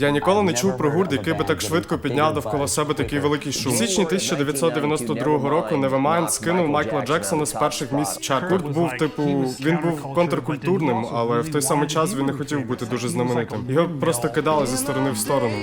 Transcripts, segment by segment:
Я ніколи не чув про гурт, який би так швидко підняв довкола себе такий великий шум. У січні 1992 року Nevermind скинув Майкла Джексона з перших місць чарту. Гурт був типу, він був контркультурним, але в той самий час він не хотів бути дуже знаменитим. Його просто кидали зі сторони в сторону.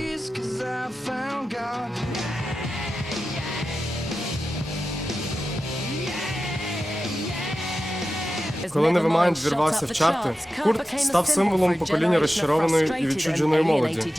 Коли Nevermind вірвався в чарти, Курт став символом покоління розчарованої і відчудженої молоді.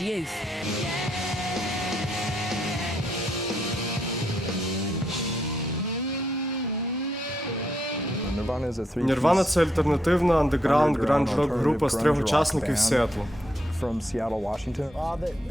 Нірвана це альтернативна андеграунд гранд рок група з трьох учасників з Сіетлу.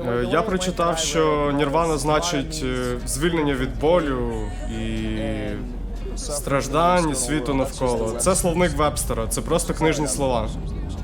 Е, Я прочитав, що Нірвана значить е, звільнення від болю і страждань і світу навколо. Це словник Вебстера, це просто книжні слова.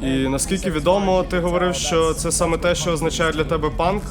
І наскільки відомо, ти говорив, що це саме те, що означає для тебе панк,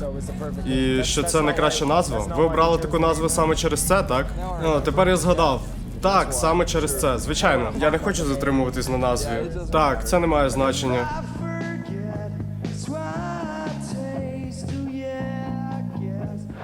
і що це найкраща назва. Ви обрали таку назву саме через це, так? Ну, тепер я згадав. Так, саме через це. Звичайно, я не хочу затримуватись на назві. Так, це не має значення.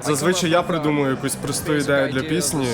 Зазвичай я придумую якусь просту ідею для пісні,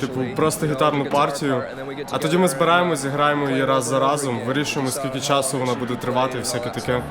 типу просто гітарну партію. А тоді ми збираємось, зіграємо її раз за разом, вирішуємо, скільки часу вона буде тривати і всяке таке.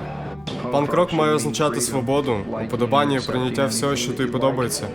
Панк-рок має означати свободу, уподобання і прийняття всього, що тобі подобається.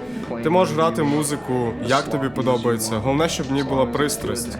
Ти можеш грати музику, як тобі подобається. Головне, щоб в ній була пристрасть.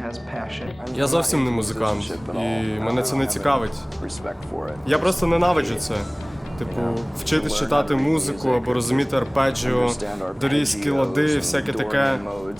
Я зовсім не музикант, і мене це не цікавить. Я просто ненавиджу це. Типу, вчитись читати музику або розуміти арпеджіо, дорізькі лади, всяке таке.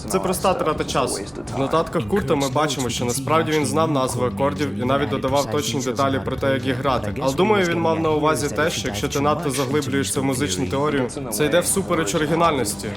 Це проста трата часу. В нотатках Курта ми бачимо, що насправді він знав назви акордів і навіть додавав точні деталі про те, як їх грати. Але думаю, він мав на увазі те, що якщо ти надто заглиблюєшся в музичну теорію, це йде всупереч оригінальності.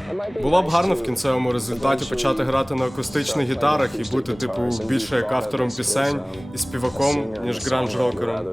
Було б гарно в кінцевому результаті почати грати на акустичних гітарах і бути, типу, більше як автором пісень і співаком, ніж гранж-рокером.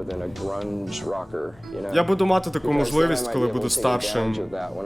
Я буду мати таку можливість, коли буду старшим,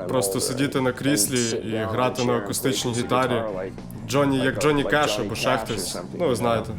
просто сидіти на кріслі і грати на акустичній гітарі. Джонні, як Джонні Кеш або ще хтось. Ну, ви знаєте.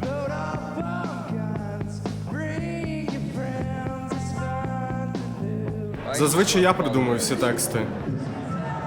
Зазвичай я придумую всі тексти.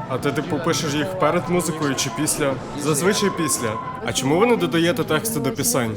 А ти типу пишеш їх перед музикою чи після? Зазвичай після. А чому ви не додаєте тексти до пісень?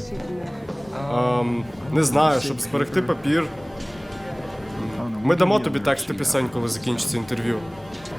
Ем, не знаю, щоб зберегти папір. Ми дамо тобі тексти пісень, коли закінчиться інтерв'ю.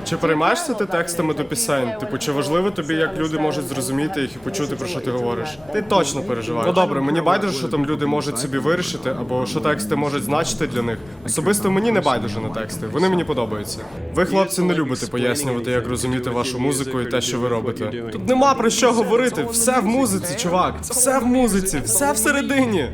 Чи переймаєшся ти текстами до пісень? Типу, чи важливо тобі, як люди можуть зрозуміти їх і почути, про що ти говориш? Ти точно переживаєш. Ну добре, мені байдуже, що там люди можуть собі вирішити, або що тексти можуть значити для них. Особисто мені не байдуже на тексти. Вони мені подобаються. Ви, хлопці, не любите пояснювати, як розуміти вашу музику і те, що ви робите. Тут нема про що говорити. Все в музиці, чувак. Все в музиці, все всередині.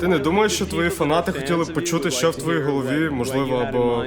Ти не думаєш, що твої фанати хотіли б почути, що в твоїй голові, можливо, або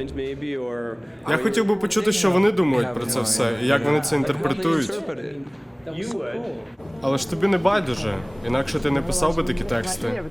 я хотів би почути, що вони думають про це все і як вони це інтерпретують. Але ж тобі не байдуже, інакше ти не писав би такі тексти.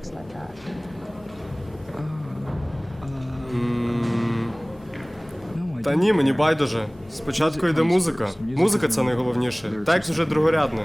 Та ні, мені байдуже. Спочатку йде музика. Музика це найголовніше. Текст вже другорядний.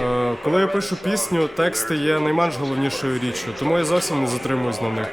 Е, Коли я пишу пісню, тексти є найменш головнішою річчю, тому я зовсім не затримуюсь на них.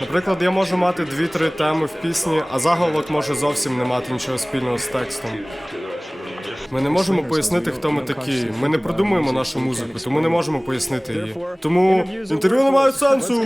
Наприклад, я можу мати дві-три теми в пісні, а заголовок може зовсім не мати нічого спільного з текстом. Ми не можемо пояснити, хто ми такі. Ми не продумуємо нашу музику, тому не можемо пояснити її. Тому інтерв'ю не мають сенсу.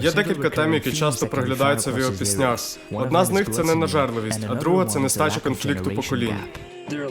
Є декілька тем, які часто проглядаються в його піснях. Одна з них це ненажерливість, а друга це нестача конфлікту поколінь.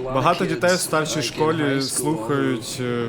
Багато дітей в старшій школі слухають е,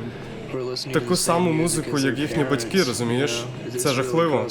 таку саму музику, як їхні батьки, розумієш? Це жахливо.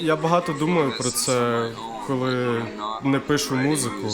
Я багато думаю про це, коли не пишу музику.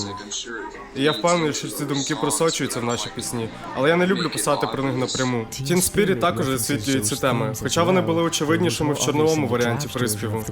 І я впевнений, що ці думки просочуються в наші пісні, але я не люблю писати про них напряму. Teen Spirit також висвітлює ці теми, хоча вони були очевиднішими в чорновому варіанті приспіву.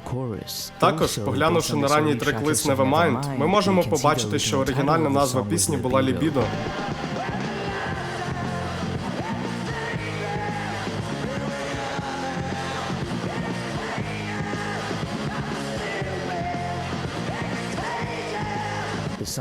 Також, поглянувши на ранній трек-лист Nevermind, ми можемо побачити, що оригінальна назва пісні була Libido.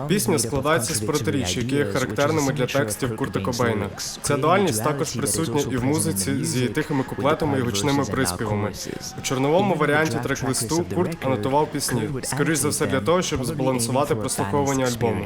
Пісня складається з протиріч, які є характерними для текстів Курта Кобейна. Ця дуальність також присутня і в музиці з її тихими куплетами і гучними приспівами. У чорновому варіанті трек-листу Курт анотував пісні, скоріш за все для того, щоб збалансувати прослуховування альбому.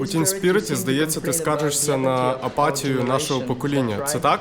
У Тін Спіріті, здається, ти скаржишся на апатію нашого покоління. Це так?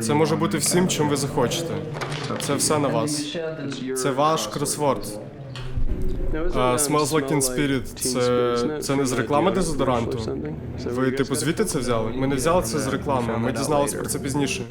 Це може бути всім, чим ви захочете. Це все на вас. Це ваш кросворд. А, Smells Like Teen Spirit це, це не з реклами дезодоранту? Ви типу звідти це взяли? Ми не взяли це з реклами. Ми дізналися про це пізніше.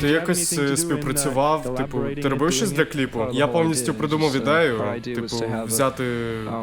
Ти якось е, співпрацював, типу, ти робив щось для кліпу? Я повністю придумав ідею, типу, взяти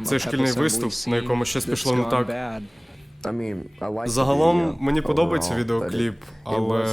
цей шкільний виступ, на якому щось пішло не так. Загалом мені подобається відеокліп, але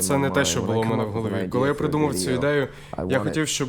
Це не те, що було в мене в голові. Коли я придумав цю ідею, я хотів, щоб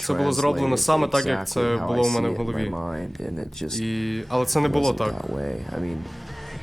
це було зроблено саме так, як це було в мене в голові. І... Але це не було так.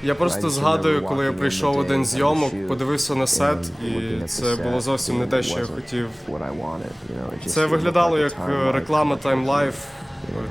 Я просто згадую, коли я прийшов у день зйомок, подивився на сет, і це було зовсім не те, що я хотів. Це виглядало як е, реклама Time Life.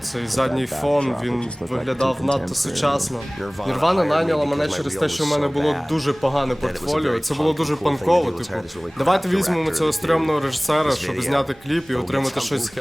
Цей задній фон він виглядав надто сучасно. Нірвана найняла мене через те, що в мене було дуже погане портфоліо. Це було дуже панково. Типу, давайте візьмемо цього стрьомного режисера, щоб зняти кліп і отримати щось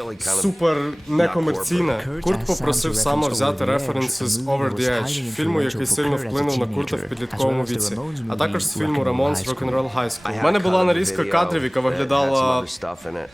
супер некомерційне. Курт попросив саме взяти референси з Over the Edge, фільму, який сильно вплинув на Курта в підлітковому віці, а також з фільму Рамонс Rock'n'Roll High School. У мене була нарізка кадрів, яка виглядала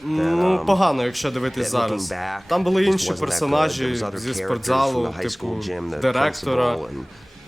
Ну, погано, якщо дивитись зараз. Там були інші персонажі зі спортзалу, типу директора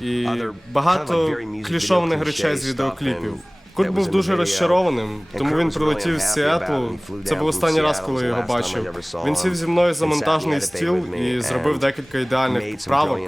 і багато клішованих речей з відеокліпів. Курт був дуже розчарованим, тому він прилетів з Сіетлу. Це був останній раз, коли я його бачив. Він сів зі мною за монтажний стіл і зробив декілька ідеальних поправок.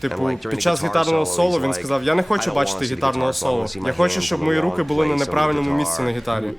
Типу, під час гітарного соло він сказав: Я не хочу бачити гітарного соло. Я хочу, щоб мої руки були на неправильному місці на гітарі.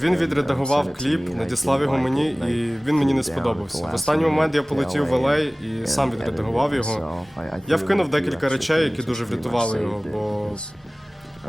Він відредагував кліп, надіслав його мені, і він мені не сподобався. В останній момент я полетів в LA і сам відредагував його. Я вкинув декілька речей, які дуже врятували його, бо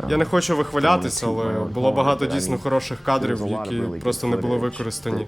я не хочу вихвалятися, але було багато дійсно хороших кадрів, які просто не були використані.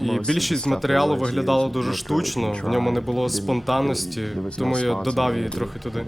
І більшість матеріалу виглядало дуже штучно, в ньому не було спонтанності, тому я додав її трохи туди.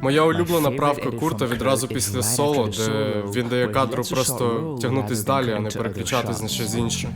Моя улюблена правка Курта відразу після соло, де він дає кадру просто тягнутись далі, а не переключатись на щось інше.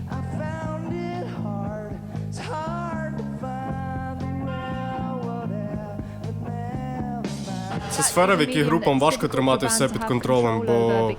Сфера, в якій групам важко тримати все під контролем, бо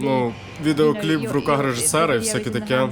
ну, відеокліп в руках режисера і всяке таке.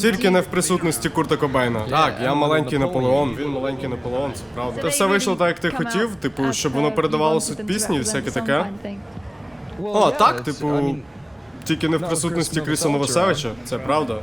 Тільки не в присутності Курта Кобейна. Так, я маленький Наполеон, він маленький Наполеон, це правда. Та все вийшло так, як ти хотів, типу, щоб воно передавало суть пісні і всяке таке. О, так, типу, тільки не в присутності Кріса Новосевича, це правда.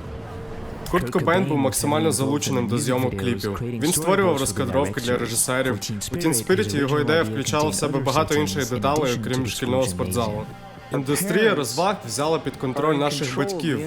Курт Кобейн був максимально залученим до зйомок кліпів. Він створював розкадровки для режисерів. У Spirit його ідея включала в себе багато інших деталей, окрім шкільного спортзалу. Індустрія розваг взяла під контроль наших батьків.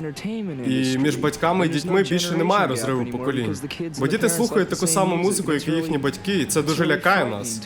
І між батьками і дітьми більше немає розриву поколінь. Бо діти слухають таку саму музику, як і їхні батьки, і це дуже лякає нас.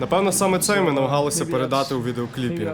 Напевно, саме це ми намагалися передати у відеокліпі.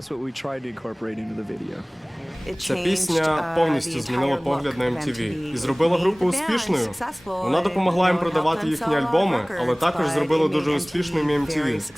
Ця пісня повністю змінила погляд на MTV і зробила групу успішною. Вона допомогла їм продавати їхні альбоми, але також зробила дуже успішним MTV.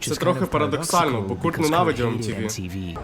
Це трохи парадоксально, бо Курт ненавидів MTV.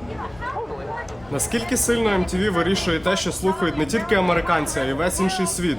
Наскільки сильно MTV вирішує те, що слухають не тільки американці, а й весь інший світ.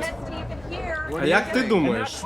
А як ти думаєш?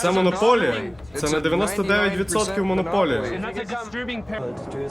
Це монополія? Це на 99% монополія.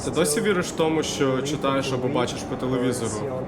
Ти досі віриш в тому, що читаєш або бачиш по телевізору?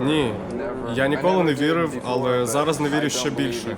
Ні. Я ніколи не вірив, але зараз не вірю ще більше.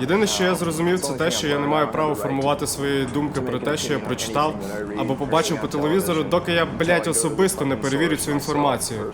Єдине, що я зрозумів, це те, що я не маю права формувати свої думки про те, що я прочитав або побачив по телевізору, доки я, блядь, особисто не перевірю цю інформацію.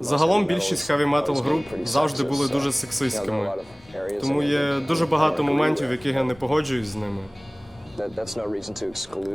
Загалом більшість хеві метал груп завжди були дуже сексистськими. Тому є дуже багато моментів, в яких я не погоджуюсь з ними.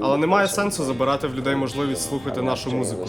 Але немає сенсу забирати в людей можливість слухати нашу музику.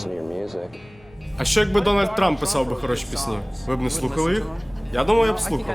А що якби Дональд Трамп писав би хороші пісні? Ви б не слухали їх? Я думаю, я б слухав.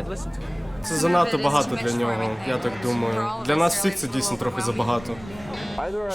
Це занадто багато для нього, я так думаю. Для нас всіх це дійсно трохи забагато.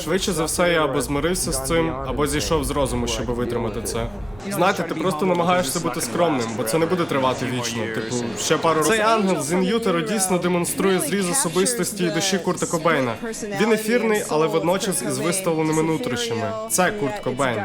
Швидше за все, я або змирився з цим, або зійшов з розуму, щоб витримати це. Знаєте, ти просто намагаєшся бути скромним, бо це не буде тривати вічно. Типу, ще пару років. Цей ангел з ін'ютеру дійсно демонструє зріз особистості і душі Курта Кобейна. Він ефірний, але водночас із виставленими нутрощами. Це Курт Кобейн.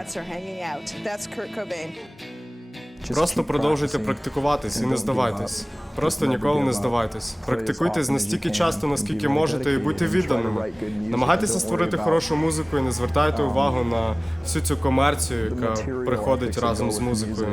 Просто продовжуйте практикуватись і не здавайтесь. Просто ніколи не здавайтесь. Практикуйтесь настільки часто, наскільки можете, і будьте відданими. Намагайтеся створити хорошу музику і не звертайте увагу на всю цю комерцію, яка приходить разом з музикою.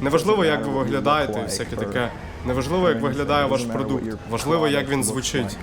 Неважливо, як ви виглядаєте, і всяке таке. Неважливо, як виглядає ваш продукт. Важливо, як він звучить.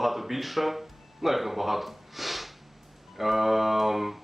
Набагато більше. Ну, як набагато. Ем...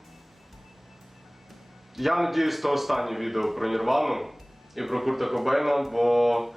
Я надіюсь, це останнє відео про Нірвану і про Курта Кобейна, бо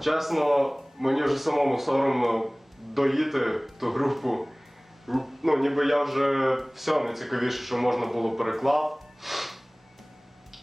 чесно, мені вже самому соромно доїти ту групу. Ну, ніби я вже все найцікавіше, що можна було переклав.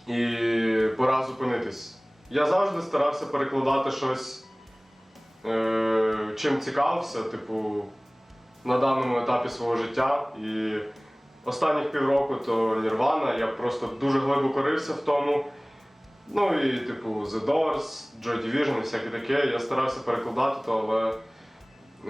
І пора зупинитись. Я завжди старався перекладати щось, е, чим цікавився, типу, на даному етапі свого життя. І останніх півроку то Нірвана, я просто дуже глибоко рився в тому. Ну і, типу, The Doors, Joy Division і всяке таке. Я старався перекладати то, але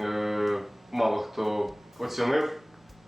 е, мало хто оцінив.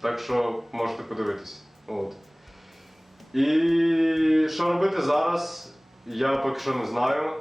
Так що можете подивитись. От. І що робити зараз, я поки що не знаю.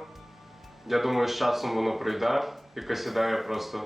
Я думаю, з часом воно прийде, якась ідея просто.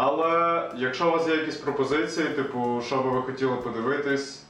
Але якщо у вас є якісь пропозиції, типу, що би ви хотіли подивитись,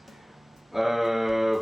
е-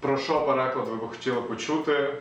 про що переклад ви б хотіли почути,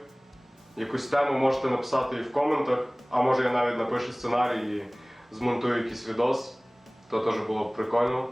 якусь тему можете написати і в коментах, а може я навіть напишу сценарій і змонтую якийсь відос, то теж було б прикольно.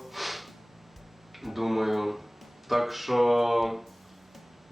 Думаю. Так що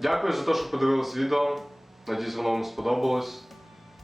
дякую за те, що подивились відео. Надіюсь, воно вам сподобалось.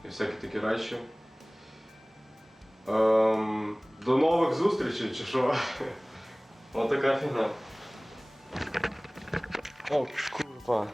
І всякі такі речі. Ем, до нових зустрічей, чи що? Отака фігня. О, курва.